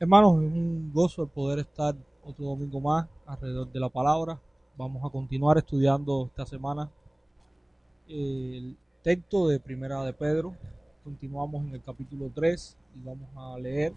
Hermanos, es un gozo el poder estar otro domingo más alrededor de la palabra. Vamos a continuar estudiando esta semana el texto de Primera de Pedro. Continuamos en el capítulo 3 y vamos a leer.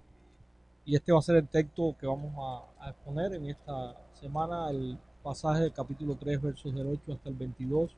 Y este va a ser el texto que vamos a, exponer en esta semana, el pasaje del capítulo 3, versos del 8 hasta el 22.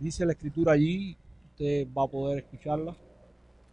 Dice la escritura allí, usted va a poder escucharla.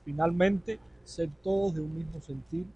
Finalmente, ser todos de un mismo sentir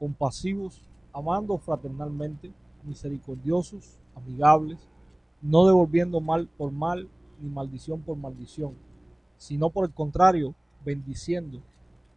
compasivos, amando fraternalmente, misericordiosos, amigables, no devolviendo mal por mal ni maldición por maldición, sino por el contrario, bendiciendo,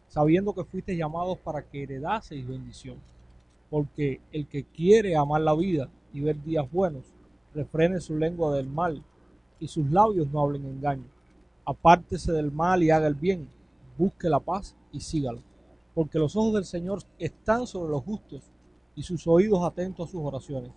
sabiendo que fuiste llamados para que heredaseis bendición. Porque el que quiere amar la vida y ver días buenos, refrene su lengua del mal y sus labios no hablen engaño. Apártese del mal y haga el bien, busque la paz y sígalo porque los ojos del Señor están sobre los justos y sus oídos atentos a sus oraciones.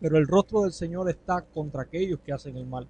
Pero el rostro del Señor está contra aquellos que hacen el mal.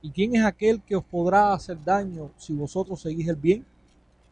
¿Y quién es aquel que os podrá hacer daño si vosotros seguís el bien?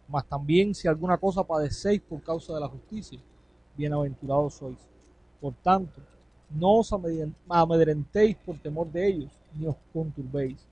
Mas también si alguna cosa padecéis por causa de la justicia, bienaventurados sois. Por tanto, no os amedrentéis por temor de ellos, ni os conturbéis,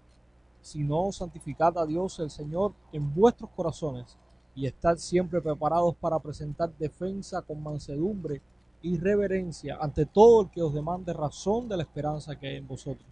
sino santificad a Dios el Señor en vuestros corazones y estar siempre preparados para presentar defensa con mansedumbre y reverencia ante todo el que os demande razón de la esperanza que hay en vosotros,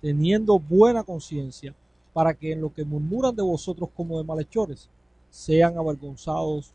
teniendo buena conciencia, para que en lo que murmuran de vosotros como de malhechores, sean avergonzados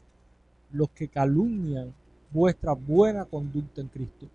los que calumnian vuestra buena conducta en Cristo.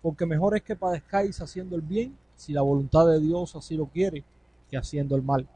Porque mejor es que padezcáis haciendo el bien, si la voluntad de Dios así lo quiere, que haciendo el mal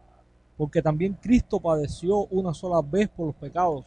porque también Cristo padeció una sola vez por los pecados,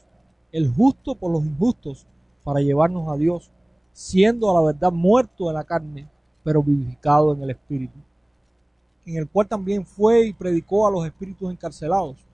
el justo por los injustos, para llevarnos a Dios, siendo a la verdad muerto en la carne, pero vivificado en el Espíritu, en el cual también fue y predicó a los espíritus encarcelados,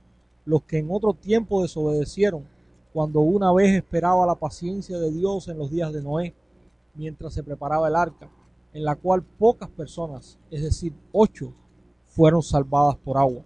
los que en otro tiempo desobedecieron, cuando una vez esperaba la paciencia de Dios en los días de Noé, mientras se preparaba el arca, en la cual pocas personas, es decir, ocho, fueron salvadas por agua.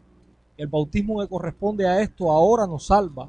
El bautismo que corresponde a esto ahora nos salva,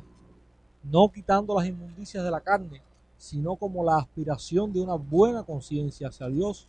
no quitando las inmundicias de la carne, sino como la aspiración de una buena conciencia hacia Dios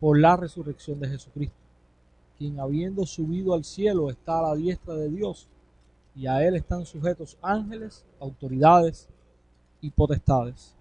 por la resurrección de Jesucristo, quien habiendo subido al cielo está a la diestra de Dios, y a él están sujetos ángeles, autoridades y potestades.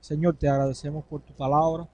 Señor, te agradecemos por tu palabra,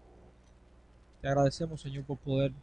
te agradecemos, Señor, por poder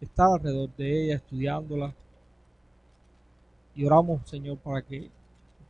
estar alrededor de ella, estudiándola, y oramos, Señor, para que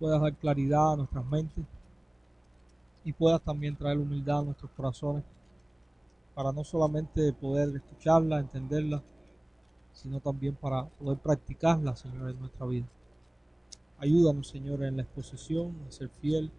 puedas dar claridad a nuestras mentes y puedas también traer humildad a nuestros corazones para no solamente poder escucharla, entenderla, sino también para poder practicarla, Señor, en nuestra vida. Ayúdanos, Señor, en la exposición, a ser fiel,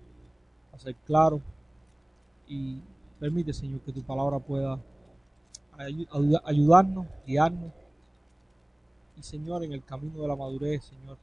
a ser claro y permite, Señor, que tu palabra pueda ayudarnos, guiarnos y, Señor, en el camino de la madurez, Señor,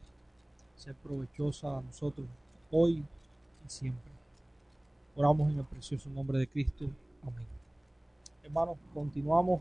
ser provechosa a nosotros hoy y siempre. Oramos en el precioso nombre de Cristo. Amén. Hermanos, continuamos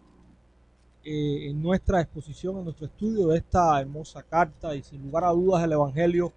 eh, en nuestra exposición, en nuestro estudio de esta hermosa carta y sin lugar a dudas el Evangelio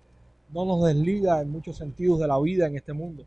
no nos desliga en muchos sentidos de la vida en este mundo,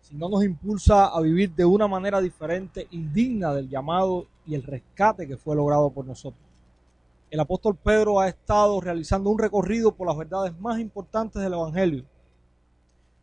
sino nos impulsa a vivir de una manera diferente y digna del llamado y el rescate que fue logrado por nosotros el apóstol Pedro ha estado realizando un recorrido por las verdades más importantes del Evangelio,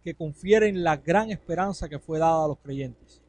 que confieren la gran esperanza que fue dada a los creyentes.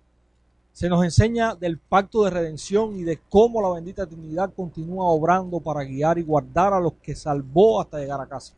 Se nos enseña del pacto de redención y de cómo la bendita Trinidad continúa obrando para guiar y guardar a los que salvó hasta llegar a casa.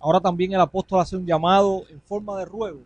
Ahora también el apóstol hace un llamado en forma de ruego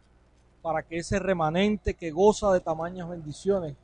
para que ese remanente que goza de tamañas bendiciones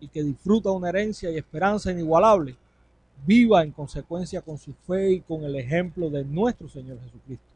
y que disfruta una herencia y esperanza inigualable, viva en consecuencia con su fe y con el ejemplo de nuestro Señor Jesucristo.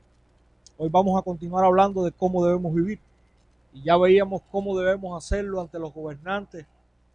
Hoy vamos a continuar hablando de cómo debemos vivir. Y ya veíamos cómo debemos hacerlo ante los gobernantes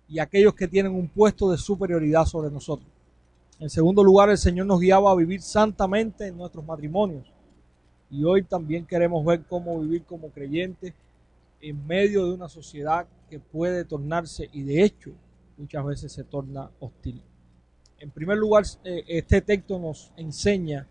y aquellos que tienen un puesto de superioridad sobre nosotros. En segundo lugar, el Señor nos guiaba a vivir santamente en nuestros matrimonios. Y hoy también queremos ver cómo vivir como creyentes en medio de una sociedad que puede tornarse, y de hecho muchas veces se torna hostil en primer lugar, eh, este texto nos enseña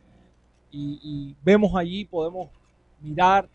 y, vemos allí, podemos mirar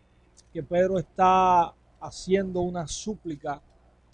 que Pedro está haciendo una súplica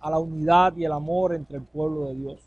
a la unidad y el amor entre el pueblo de Dios.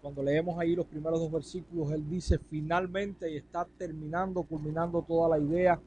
Cuando leemos ahí los primeros dos versículos, él dice finalmente y está terminando, culminando toda la idea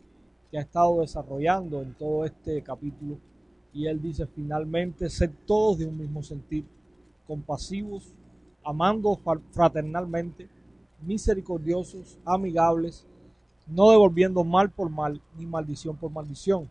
que ha estado desarrollando en todo este capítulo. Y él dice finalmente, ser todos de un mismo sentir, compasivos, amando fraternalmente, misericordiosos, amigables, no devolviendo mal por mal ni maldición por maldición,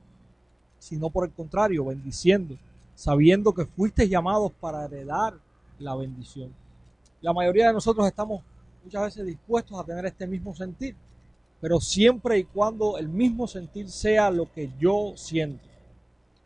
sino por el contrario, bendiciendo, sabiendo que fuiste llamados para heredar la bendición. La mayoría de nosotros estamos muchas veces dispuestos a tener este mismo sentir, pero siempre y cuando el mismo sentir sea lo que yo siento.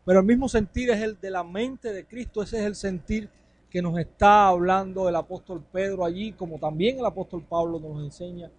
Pero el mismo sentir es el de la mente de Cristo, ese es el sentir que nos está hablando el apóstol Pedro allí, como también el apóstol Pablo nos enseña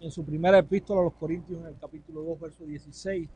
en su primera epístola a los Corintios en el capítulo 2, verso 16.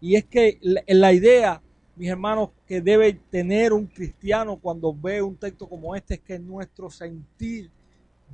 Y es que la, idea, mis hermanos, que debe tener un cristiano cuando ve un texto como este es que nuestro sentir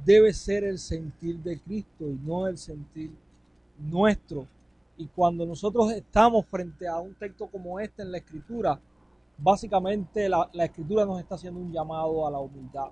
debe ser el sentir de Cristo y no el sentir nuestro. Y cuando nosotros estamos frente a un texto como este en la escritura, básicamente la, escritura nos está haciendo un llamado a la humildad.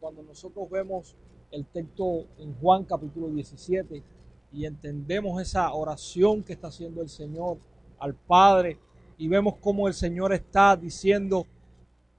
Cuando nosotros vemos el texto en Juan capítulo 17 y entendemos esa oración que está haciendo el Señor al Padre y vemos cómo el Señor está diciendo,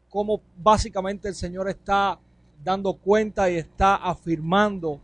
cómo básicamente el Señor está dando cuenta y está afirmando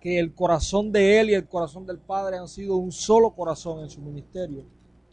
que el corazón de Él y el corazón del Padre han sido un solo corazón en su ministerio.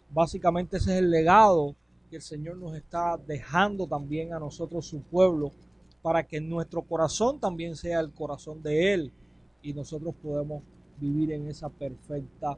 Básicamente ese es el legado que el Señor nos está dejando también a nosotros, su pueblo, para que nuestro corazón también sea el corazón de Él y nosotros podemos vivir en esa perfecta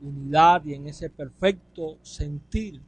unidad y en ese perfecto sentir.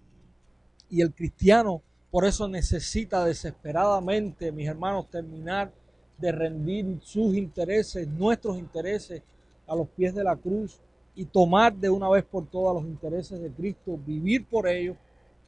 Y el cristiano por eso necesita desesperadamente, mis hermanos, terminar de rendir sus intereses, nuestros intereses, a los pies de la cruz y tomar de una vez por todas los intereses de Cristo, vivir por ellos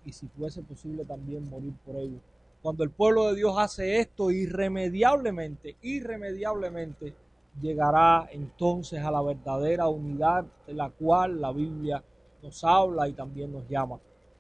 y si fuese posible también morir por ellos. Cuando el pueblo de Dios hace esto, irremediablemente, irremediablemente llegará entonces a la verdadera unidad de la cual la Biblia nos habla y también nos llama.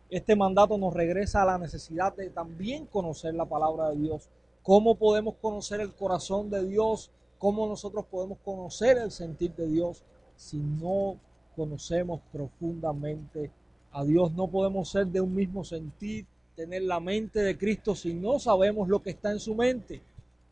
Este mandato nos regresa a la necesidad de también conocer la palabra de Dios. ¿Cómo podemos conocer el corazón de Dios? ¿Cómo nosotros podemos conocer el sentir de Dios si no conocemos profundamente a Dios? No podemos ser de un mismo sentir tener la mente de Cristo si no sabemos lo que está en su mente.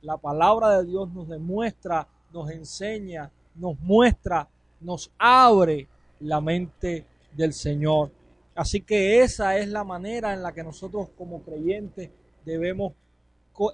La palabra de Dios nos demuestra, nos enseña, nos muestra, nos abre la mente del Señor. Así que esa es la manera en la que nosotros como creyentes debemos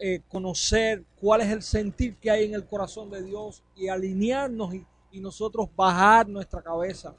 eh, conocer cuál es el sentir que hay en el corazón de Dios y alinearnos y, y nosotros bajar nuestra cabeza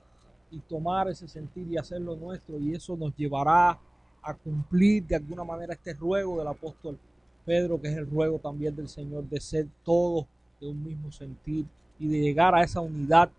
y tomar ese sentir y hacerlo nuestro y eso nos llevará a cumplir de alguna manera este ruego del apóstol Pedro, que es el ruego también del Señor de ser todos de un mismo sentir y de llegar a esa unidad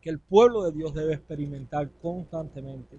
que el pueblo de Dios debe experimentar constantemente.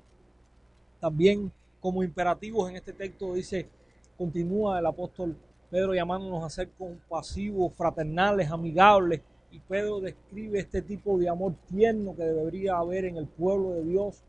También como imperativos en este texto dice, continúa el apóstol Pedro llamándonos a ser compasivos, fraternales, amigables, y Pedro describe este tipo de amor tierno que debería haber en el pueblo de Dios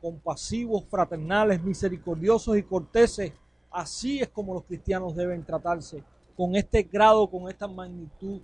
compasivos, fraternales, misericordiosos y corteses. Así es como los cristianos deben tratarse, con este grado, con esta magnitud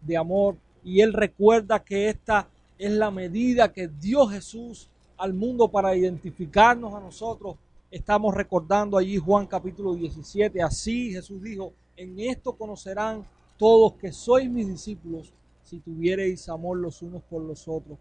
de amor. Y él recuerda que esta es la medida que dio Jesús al mundo para identificarnos a nosotros. Estamos recordando allí Juan capítulo 17. Así Jesús dijo, en esto conocerán todos que sois mis discípulos si tuviereis amor los unos por los otros.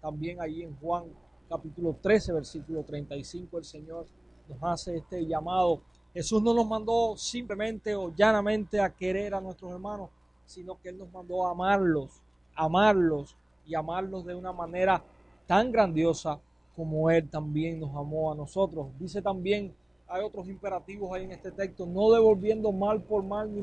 También allí en Juan capítulo 13, versículo 35, el Señor nos hace este llamado. Jesús no nos mandó simplemente o llanamente a querer a nuestros hermanos, sino que Él nos mandó a amarlos, amarlos y amarlos de una manera tan grandiosa como Él también nos amó a nosotros. Dice también, hay otros imperativos ahí en este texto, no devolviendo mal por mal ni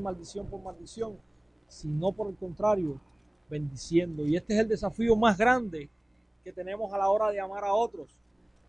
maldición por maldición, sino por el contrario, bendiciendo. Y este es el desafío más grande que tenemos a la hora de amar a otros.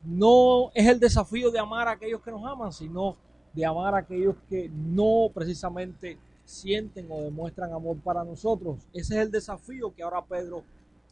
No es el desafío de amar a aquellos que nos aman, sino de amar a aquellos que no precisamente sienten o demuestran amor para nosotros. Ese es el desafío que ahora Pedro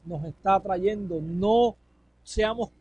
nos está trayendo. No seamos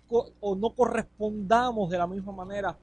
o no correspondamos de la misma manera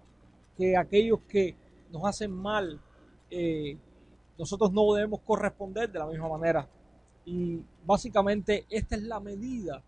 que aquellos que nos hacen mal, eh, nosotros no debemos corresponder de la misma manera. Y básicamente esta es la medida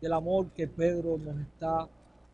del amor que Pedro nos está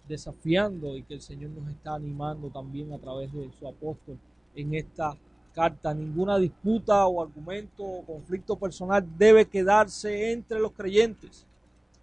desafiando y que el Señor nos está animando también a través de su apóstol en esta carta. Ninguna disputa o argumento o conflicto personal debe quedarse entre los creyentes.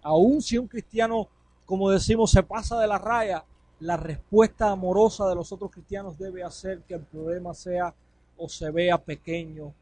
Aun si un cristiano, como decimos, se pasa de la raya, la respuesta amorosa de los otros cristianos debe hacer que el problema sea o se vea pequeño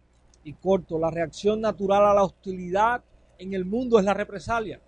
y corto. La reacción natural a la hostilidad en el mundo es la represalia.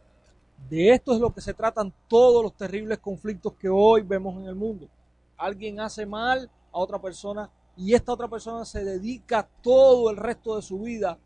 De esto es lo que se tratan todos los terribles conflictos que hoy vemos en el mundo. Alguien hace mal a otra persona y esta otra persona se dedica todo el resto de su vida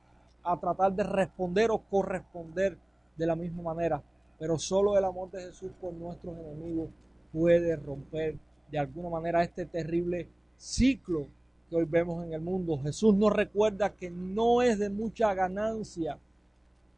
a tratar de responder o corresponder de la misma manera. Pero solo el amor de Jesús por nuestros enemigos puede romper de alguna manera este terrible ciclo que hoy vemos en el mundo. Jesús nos recuerda que no es de mucha ganancia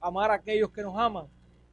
amar a aquellos que nos aman,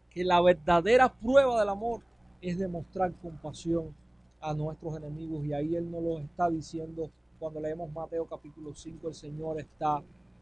que la verdadera prueba del amor es demostrar compasión a nuestros enemigos. Y ahí Él nos lo está diciendo cuando leemos Mateo capítulo 5, el Señor está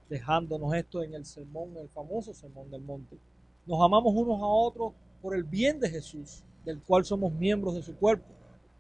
dejándonos esto en el sermón, el famoso sermón del monte. Nos amamos unos a otros por el bien de Jesús, del cual somos miembros de su cuerpo.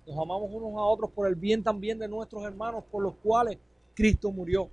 Nos amamos unos a otros por el bien también de nuestros hermanos por los cuales Cristo murió.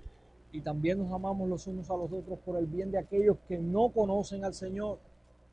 Y también nos amamos los unos a los otros por el bien de aquellos que no conocen al Señor,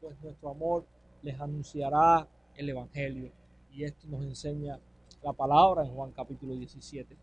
pues nuestro amor les anunciará el Evangelio. Y esto nos enseña la palabra en Juan capítulo 17.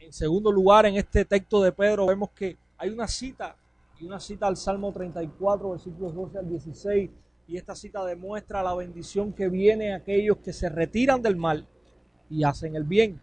En segundo lugar, en este texto de Pedro vemos que hay una cita, y una cita al Salmo 34, versículos 12 al 16, y esta cita demuestra la bendición que viene a aquellos que se retiran del mal y hacen el bien.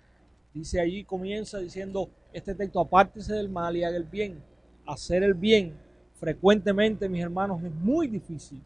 Dice allí, comienza diciendo este texto, apártese del mal y haga el bien. Hacer el bien frecuentemente, mis hermanos, es muy difícil.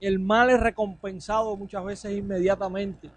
El mal es recompensado muchas veces inmediatamente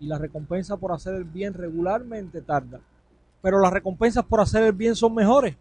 y la recompensa por hacer el bien regularmente tarda pero las recompensas por hacer el bien son mejores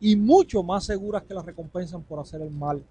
y mucho más seguras que las recompensas por hacer el mal.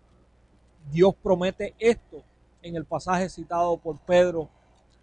Dios promete esto en el pasaje citado por Pedro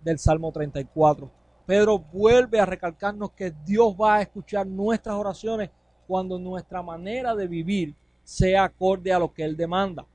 del Salmo 34. Pedro vuelve a recalcarnos que Dios va a escuchar nuestras oraciones cuando nuestra manera de vivir sea acorde a lo que Él demanda.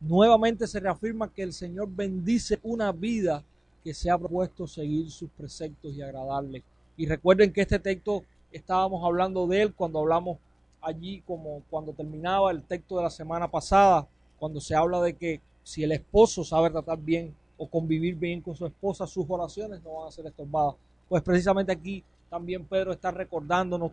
Nuevamente se reafirma que el Señor bendice una vida que se ha propuesto seguir sus preceptos y agradarle. Y recuerden que este texto estábamos hablando de él cuando hablamos allí como cuando terminaba el texto de la semana pasada, cuando se habla de que si el esposo sabe tratar bien o convivir bien con su esposa, sus oraciones no van a ser estorbadas. Pues precisamente aquí también Pedro está recordándonos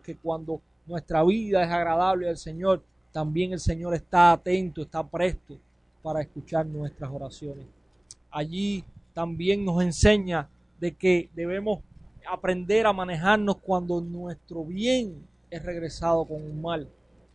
que cuando nuestra vida es agradable al Señor, también el Señor está atento, está presto para escuchar nuestras oraciones. Allí también nos enseña de que debemos aprender a manejarnos cuando nuestro bien es regresado con un mal.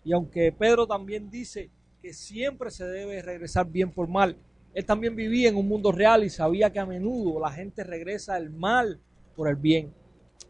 Y aunque Pedro también dice que siempre se debe regresar bien por mal, él también vivía en un mundo real y sabía que a menudo la gente regresa el mal por el bien.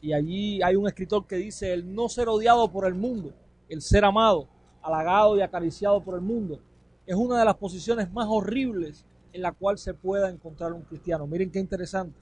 Y allí hay un escritor que dice, el no ser odiado por el mundo, el ser amado, halagado y acariciado por el mundo, es una de las posiciones más horribles en la cual se pueda encontrar un cristiano. Miren qué interesante.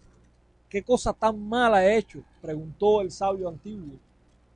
¿Qué cosa tan mala ha hecho? Preguntó el sabio antiguo,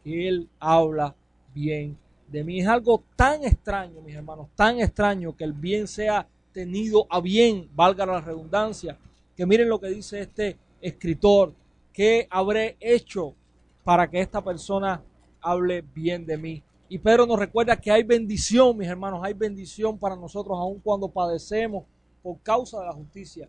que él habla bien de mí. Es algo tan extraño, mis hermanos, tan extraño que el bien sea tenido a bien, valga la redundancia, que miren lo que dice este escritor, ¿qué habré hecho para que esta persona hable bien de mí? Y Pedro nos recuerda que hay bendición, mis hermanos, hay bendición para nosotros aun cuando padecemos por causa de la justicia.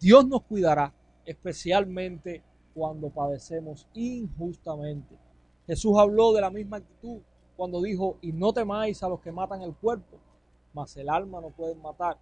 Dios nos cuidará, especialmente cuando padecemos injustamente. Jesús habló de la misma actitud cuando dijo, y no temáis a los que matan el cuerpo, mas el alma no pueden matar.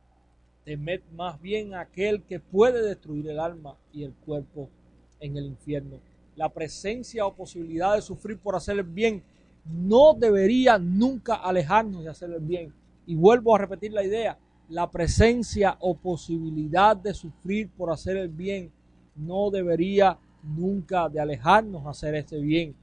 Temed más bien a aquel que puede destruir el alma y el cuerpo en el infierno. La presencia o posibilidad de sufrir por hacer el bien no debería nunca alejarnos de hacer el bien. Y vuelvo a repetir la idea, la presencia o posibilidad de sufrir por hacer el bien no debería nunca de alejarnos a hacer este bien,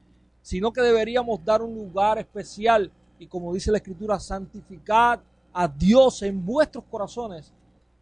sino que deberíamos dar un lugar especial y como dice la escritura, santificar a Dios en vuestros corazones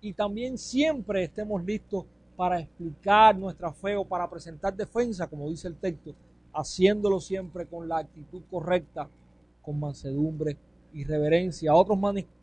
y también siempre estemos listos para explicar nuestra fe o para presentar defensa, como dice el texto, haciéndolo siempre con la actitud correcta, con mansedumbre y reverencia. Otros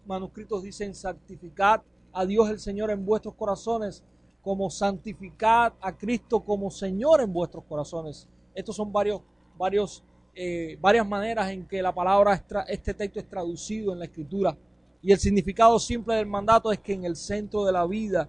manuscritos dicen santificad a Dios el Señor en vuestros corazones, como santificad a Cristo como Señor en vuestros corazones. Estos son varios, varios, eh, varias maneras en que la palabra, este texto es traducido en la escritura. Y el significado simple del mandato es que en el centro de la vida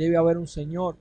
debe haber un Señor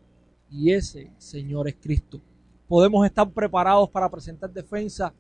y ese Señor es Cristo. Podemos estar preparados para presentar defensa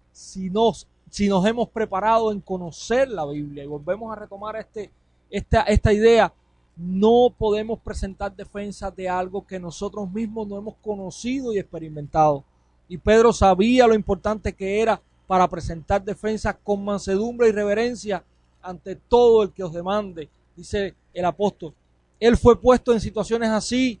si nos, si nos hemos preparado en conocer la Biblia. Y volvemos a retomar este, esta, esta idea. No podemos presentar defensa de algo que nosotros mismos no hemos conocido y experimentado. Y Pedro sabía lo importante que era para presentar defensa con mansedumbre y reverencia ante todo el que os demande, dice el apóstol. Él fue puesto en situaciones así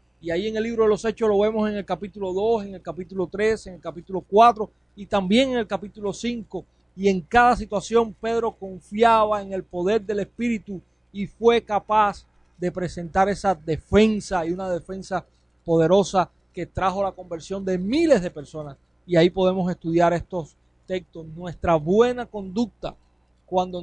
y ahí en el libro de los Hechos lo vemos en el capítulo 2, en el capítulo 3, en el capítulo 4 y también en el capítulo 5. Y en cada situación Pedro confiaba en el poder del Espíritu y fue capaz de presentar esa defensa y una defensa poderosa que trajo la conversión de miles de personas. Y ahí podemos estudiar estos textos. Nuestra buena conducta, cuando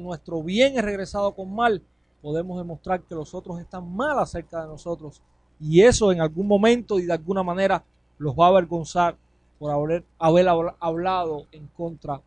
nuestro bien es regresado con mal, podemos demostrar que los otros están mal acerca de nosotros y eso en algún momento y de alguna manera los va a avergonzar por haber, haber hablado en contra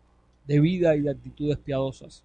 de vida y de actitudes piadosas.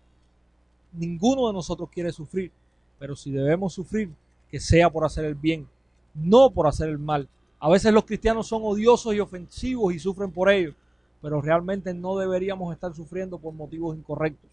Ninguno de nosotros quiere sufrir, pero si debemos sufrir, que sea por hacer el bien, no por hacer el mal. A veces los cristianos son odiosos y ofensivos y sufren por ello, pero realmente no deberíamos estar sufriendo por motivos incorrectos.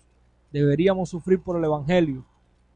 Deberíamos sufrir por el Evangelio,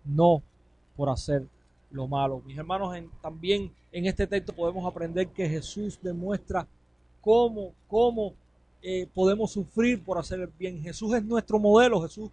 no por hacer lo malo. Mis hermanos, también en este texto podemos aprender que Jesús demuestra cómo, cómo eh, podemos sufrir por hacer el bien. Jesús es nuestro modelo, Jesús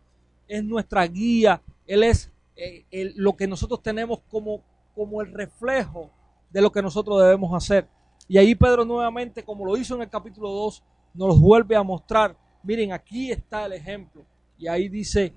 es nuestra guía, Él es eh, lo que nosotros tenemos como, como el reflejo de lo que nosotros debemos hacer. Y ahí Pedro nuevamente, como lo hizo en el capítulo 2, nos vuelve a mostrar, miren, aquí está el ejemplo. Y ahí dice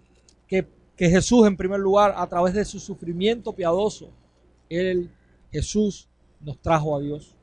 que que Jesús en primer lugar, a través de su sufrimiento piadoso, Él, Jesús, nos trajo a Dios.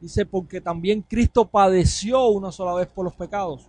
Dice, porque también Cristo padeció una sola vez por los pecados,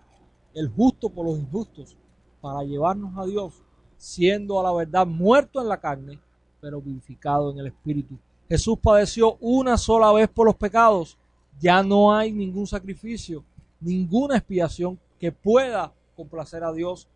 el justo por los injustos, para llevarnos a Dios, siendo a la verdad muerto en la carne, pero vivificado en el Espíritu. Jesús padeció una sola vez por los pecados. Ya no hay ningún sacrificio, ninguna expiación que pueda complacer a Dios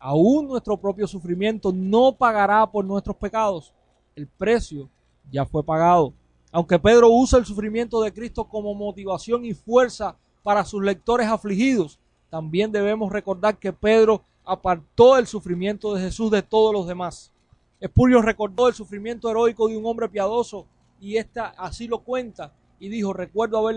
aún nuestro propio sufrimiento no pagará por nuestros pecados. El precio ya fue pagado. Aunque Pedro usa el sufrimiento de Cristo como motivación y fuerza para sus lectores afligidos, también debemos recordar que Pedro apartó el sufrimiento de Jesús de todos los demás. Espurio recordó el sufrimiento heroico de un hombre piadoso y esta así lo cuenta y dijo, recuerdo haber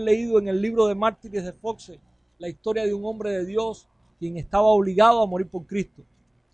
leído en el libro de Mártires de Foxe la historia de un hombre de Dios quien estaba obligado a morir por Cristo.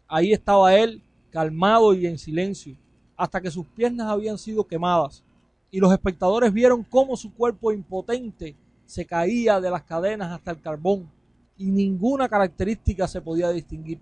Ahí estaba él, calmado y en silencio, hasta que sus piernas habían sido quemadas. Y los espectadores vieron cómo su cuerpo impotente se caía de las cadenas hasta el carbón, y ninguna característica se podía distinguir.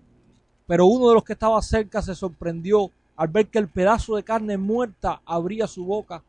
Pero uno de los que estaba cerca se sorprendió al ver que el pedazo de carne muerta abría su boca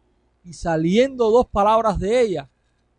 y saliendo dos palabras de ella.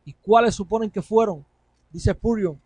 ¿Y cuáles suponen que fueron? Dice Spurion,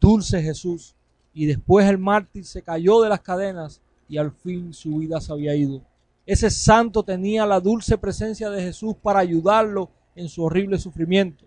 dulce Jesús, y después el mártir se cayó de las cadenas y al fin su vida se había ido. Ese santo tenía la dulce presencia de Jesús para ayudarlo en su horrible sufrimiento,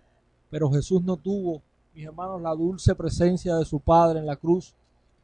pero Jesús no tuvo, mis hermanos, la dulce presencia de su Padre en la cruz,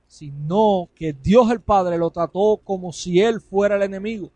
sino que Dios el Padre lo trató como si él fuera el enemigo,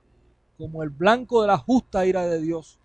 como el blanco de la justa ira de Dios.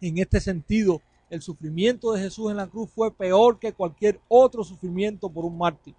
En este sentido, el sufrimiento de Jesús en la cruz fue peor que cualquier otro sufrimiento por un mártir.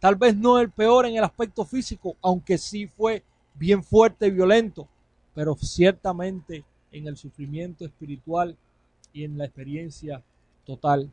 Tal vez no el peor en el aspecto físico, aunque sí fue bien fuerte y violento, pero ciertamente en el sufrimiento espiritual y en la experiencia total.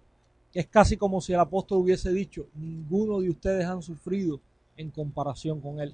Es casi como si el apóstol hubiese dicho, ninguno de ustedes han sufrido en comparación con él.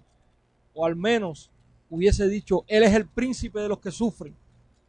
O al menos hubiese dicho, él es el príncipe de los que sufren.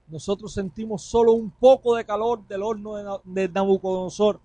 Nosotros sentimos solo un poco de calor del horno de Nabucodonosor,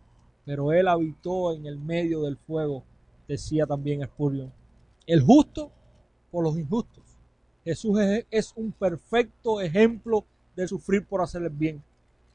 pero él habitó en el medio del fuego decía también Spurgeon. El justo por los injustos. Jesús es, un perfecto ejemplo de sufrir por hacer el bien.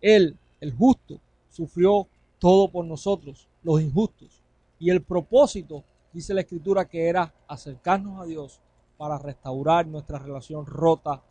Él, el justo, sufrió todo por nosotros, los injustos. Y el propósito, dice la escritura, que era acercarnos a Dios para restaurar nuestra relación rota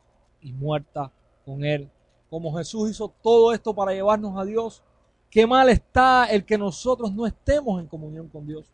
y muerta con Él. Como Jesús hizo todo esto para llevarnos a Dios, qué mal está el que nosotros no estemos en comunión con Dios.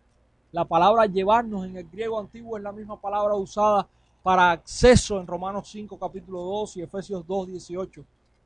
La palabra llevarnos en el griego antiguo es la misma palabra usada para acceso en Romanos 5 capítulo 2 y Efesios 2 18.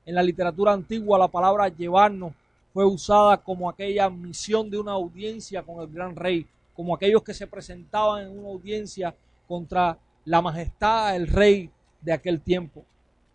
En la literatura antigua la palabra llevarnos fue usada como aquella misión de una audiencia con el gran rey, como aquellos que se presentaban en una audiencia contra la majestad del rey de aquel tiempo.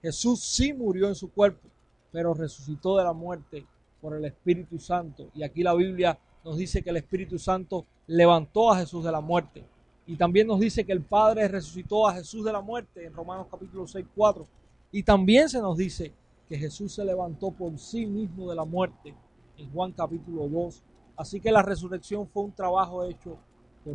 Jesús sí murió en su cuerpo, pero resucitó de la muerte por el Espíritu Santo. Y aquí la Biblia nos dice que el Espíritu Santo levantó a Jesús de la muerte. Y también nos dice que el Padre resucitó a Jesús de la muerte en Romanos capítulo 6, 4. Y también se nos dice que Jesús se levantó por sí mismo de la muerte en Juan capítulo 2. Así que la resurrección fue un trabajo hecho por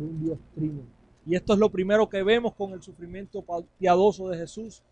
un Dios trino. Y esto es lo primero que vemos con el sufrimiento piadoso de Jesús,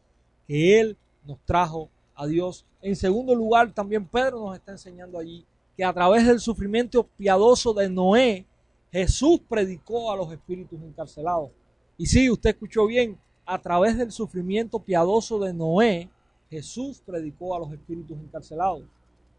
que Él nos trajo a Dios. En segundo lugar, también Pedro nos está enseñando allí que a través del sufrimiento piadoso de Noé, Jesús predicó a los espíritus encarcelados. Y sí, usted escuchó bien, a través del sufrimiento piadoso de Noé, Jesús predicó a los espíritus encarcelados.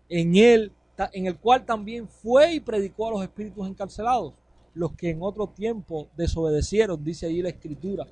En en el cual también fue y predicó a los espíritus encarcelados, los que en otro tiempo desobedecieron, dice allí la escritura.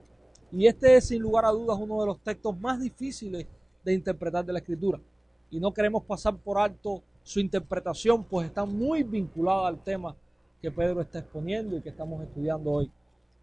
Y este es sin lugar a dudas uno de los textos más difíciles de interpretar de la escritura. Y no queremos pasar por alto su interpretación, pues está muy vinculada al tema que Pedro está exponiendo y que estamos estudiando hoy.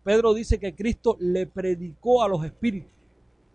Pedro dice que Cristo le predicó a los espíritus.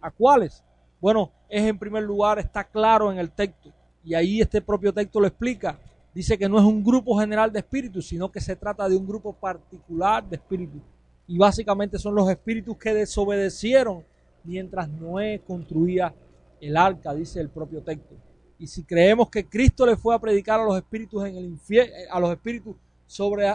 ¿A cuáles? Bueno, es en primer lugar, está claro en el texto, y ahí este propio texto lo explica. Dice que no es un grupo general de espíritus, sino que se trata de un grupo particular de espíritus. Y básicamente son los espíritus que desobedecieron mientras Noé construía el arca, dice el propio texto. Y si creemos que Cristo le fue a predicar a los espíritus en el infierno, a los espíritus sobre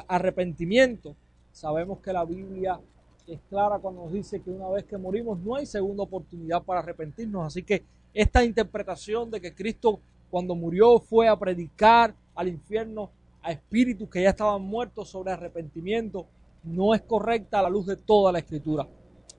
arrepentimiento, sabemos que la Biblia es clara cuando nos dice que una vez que morimos no hay segunda oportunidad para arrepentirnos. Así que esta interpretación de que Cristo cuando murió fue a predicar al infierno a espíritus que ya estaban muertos sobre arrepentimiento no es correcta a la luz de toda la escritura.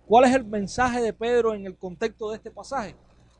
¿Cuál es el mensaje de Pedro en el contexto de este pasaje?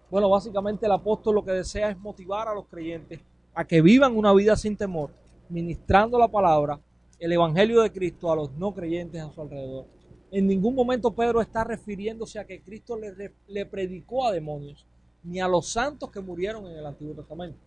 Bueno, básicamente el apóstol lo que desea es motivar a los creyentes a que vivan una vida sin temor, ministrando la palabra, el Evangelio de Cristo a los no creyentes a su alrededor. En ningún momento Pedro está refiriéndose a que Cristo le, le predicó a demonios, ni a los santos que murieron en el Antiguo Testamento.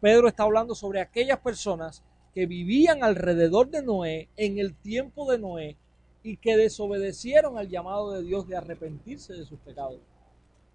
Pedro está hablando sobre aquellas personas que vivían alrededor de Noé en el tiempo de Noé y que desobedecieron al llamado de Dios de arrepentirse de sus pecados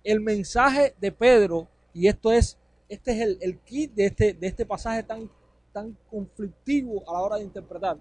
el mensaje de Pedro, y esto es, este es el, kit de este, de este pasaje tan, tan conflictivo a la hora de interpretar.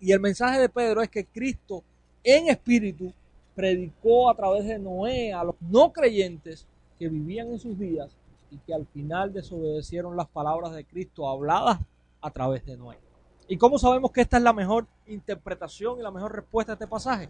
Y el mensaje de Pedro es que Cristo en espíritu predicó a través de Noé a los no creyentes que vivían en sus días y que al final desobedecieron las palabras de Cristo habladas a través de Noé. ¿Y cómo sabemos que esta es la mejor interpretación y la mejor respuesta a este pasaje?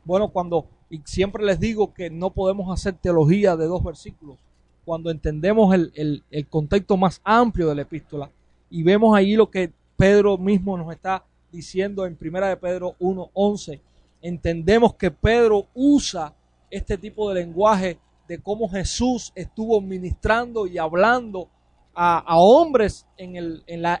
Bueno, cuando, y siempre les digo que no podemos hacer teología de dos versículos, cuando entendemos el, contexto más amplio de la epístola y vemos ahí lo que Pedro mismo nos está diciendo en primera de Pedro 1.11, entendemos que Pedro usa este tipo de lenguaje de cómo Jesús estuvo ministrando y hablando a, hombres en, el, en, la,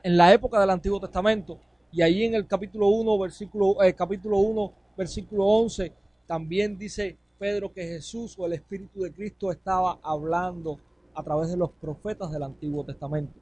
en, la, época del Antiguo Testamento. Y ahí en el capítulo 1, versículo, eh, capítulo 1, versículo 11, también dice Pedro que Jesús o el Espíritu de Cristo estaba hablando a través de los profetas del Antiguo Testamento.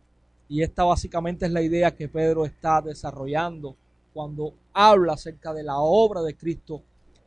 Y esta básicamente es la idea que Pedro está desarrollando cuando habla acerca de la obra de Cristo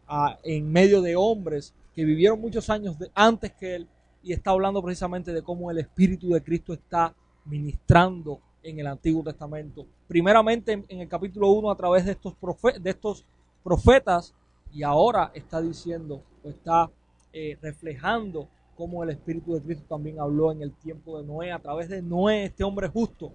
ah, en medio de hombres que vivieron muchos años antes que él y está hablando precisamente de cómo el Espíritu de Cristo está ministrando en el Antiguo Testamento. Primeramente en, el capítulo 1 a través de estos, de estos profetas y ahora está diciendo o está eh, reflejando cómo el Espíritu de Cristo también habló en el tiempo de Noé, a través de Noé, este hombre justo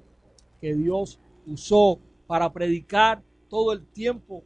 que Dios usó para predicar todo el tiempo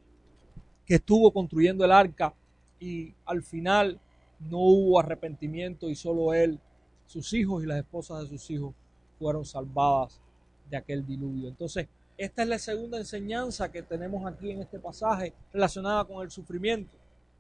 que estuvo construyendo el arca y al final no hubo arrepentimiento y solo él, sus hijos y las esposas de sus hijos fueron salvadas de aquel diluvio. Entonces, esta es la segunda enseñanza que tenemos aquí en este pasaje relacionada con el sufrimiento.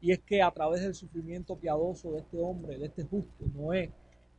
Y es que a través del sufrimiento piadoso de este hombre, de este justo, Noé,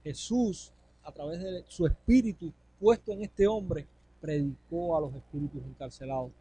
Jesús, a través de su espíritu puesto en este hombre, predicó a los espíritus encarcelados.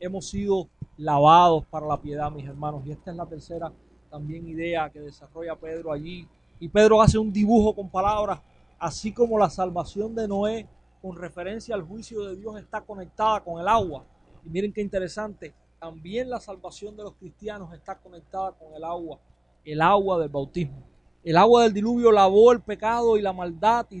Hemos sido lavados para la piedad, mis hermanos. Y esta es la tercera también idea que desarrolla Pedro allí. Y Pedro hace un dibujo con palabras, así como la salvación de Noé con referencia al juicio de Dios está conectada con el agua. Y miren qué interesante, también la salvación de los cristianos está conectada con el agua, el agua del bautismo. El agua del diluvio lavó el pecado y la maldad y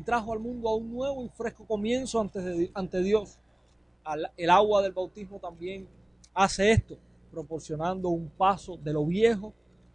trajo al mundo a un nuevo y fresco comienzo ante, Dios. El agua del bautismo también hace esto, proporcionando un paso de lo viejo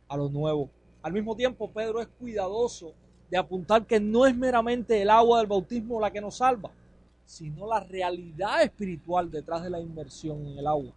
a lo nuevo. Al mismo tiempo, Pedro es cuidadoso de apuntar que no es meramente el agua del bautismo la que nos salva, sino la realidad espiritual detrás de la inmersión en el agua.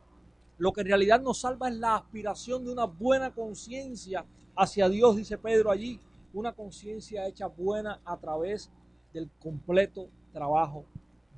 Lo que en realidad nos salva es la aspiración de una buena conciencia hacia Dios, dice Pedro allí, una conciencia hecha buena a través del completo trabajo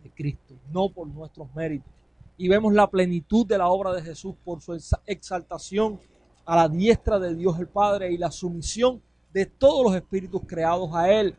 de Cristo, no por nuestros méritos. Y vemos la plenitud de la obra de Jesús por su exaltación a la diestra de Dios el Padre y la sumisión de todos los espíritus creados a Él.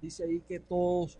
Dice ahí que todos,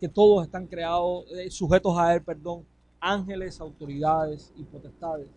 que todos están creados, eh, sujetos a Él, perdón, ángeles, autoridades y potestades.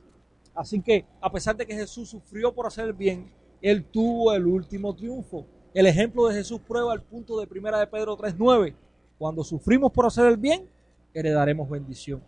Así que a pesar de que Jesús sufrió por hacer el bien, Él tuvo el último triunfo. El ejemplo de Jesús prueba el punto de primera de Pedro 3.9. Cuando sufrimos por hacer el bien, heredaremos bendición.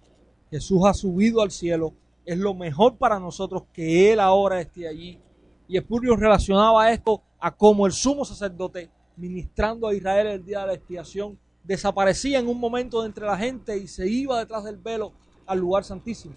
Jesús ha subido al cielo es lo mejor para nosotros que Él ahora esté allí. Y Espurio relacionaba esto a cómo el sumo sacerdote, ministrando a Israel el día de la expiación, desaparecía en un momento de entre la gente y se iba detrás del velo al lugar santísimo.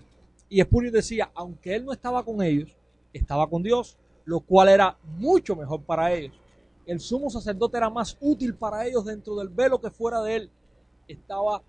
Y Espurio decía, aunque él no estaba con ellos, estaba con Dios, lo cual era mucho mejor para ellos. El sumo sacerdote era más útil para ellos dentro del velo que fuera de él. Estaba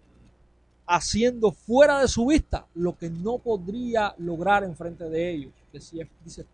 haciendo fuera de su vista lo que no podría lograr enfrente de ellos, decía, dice.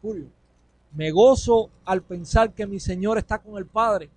Me gozo al pensar que mi Señor está con el Padre.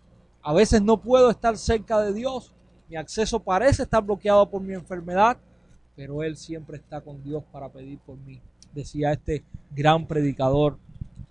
A veces no puedo estar cerca de Dios. Mi acceso parece estar bloqueado por mi enfermedad, pero Él siempre está con Dios para pedir por mí, decía este gran predicador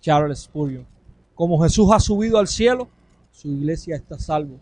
Charles Spurgeon. Como Jesús ha subido al cielo, su iglesia está salvo.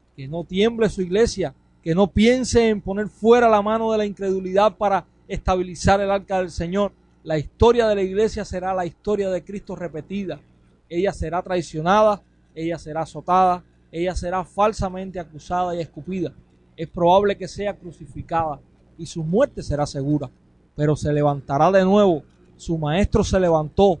Que no tiemble su iglesia, que no piense en poner fuera la mano de la incredulidad para estabilizar el arca del Señor. La historia de la iglesia será la historia de Cristo repetida. Ella será traicionada, ella será azotada, ella será falsamente acusada y escupida. Es probable que sea crucificada y su muerte será segura, pero se levantará de nuevo. Su maestro se levantó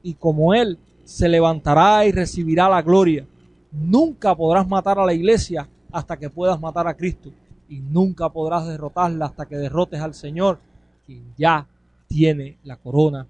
y como él se levantará y recibirá la gloria. Nunca podrás matar a la iglesia hasta que puedas matar a Cristo y nunca podrás derrotarla hasta que derrotes al Señor, quien ya tiene la corona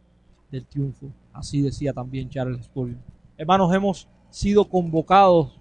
del triunfo. Así decía también Charles Spurgeon. Hermanos, hemos sido convocados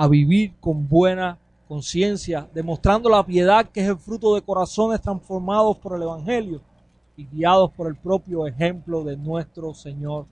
a vivir con buena conciencia, demostrando la piedad que es el fruto de corazones transformados por el Evangelio y guiados por el propio ejemplo de nuestro Señor.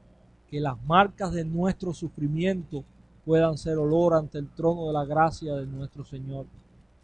Que las marcas de nuestro sufrimiento puedan ser olor ante el trono de la gracia de nuestro Señor.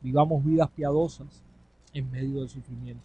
Vivamos vidas piadosas en medio del sufrimiento.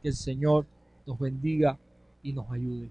Que el Señor nos bendiga y nos ayude.